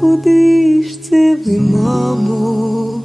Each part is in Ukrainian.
Куди ж це ви, мамо,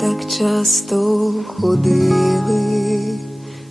так часто ходили,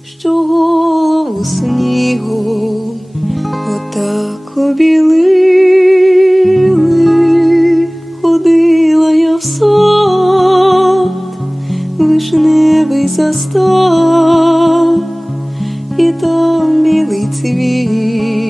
що голову снігом отак обілили, ходила я в сад, вишневий застав, і там білий цвіт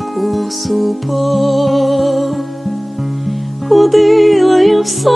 мені в косу пав. Ходила я в сад,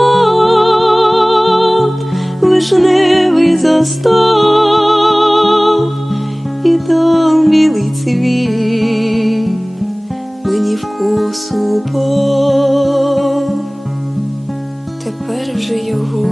вишневий застав, і там білий цвіт мені в косу пав. Тепер вже його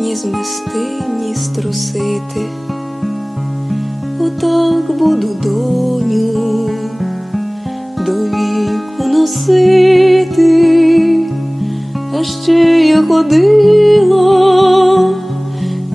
ні змести, ні струсити. Отак буду доню до віку носити, а ще я ходила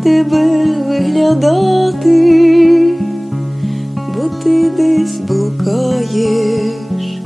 тебе виглядати, бо ти десь блукаєш,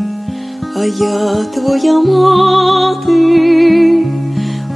а я твоя мати,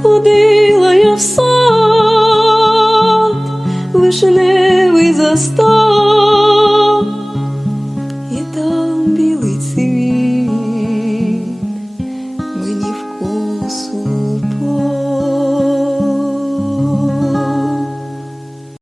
ходила я в сад, вишневий застав, pescoço.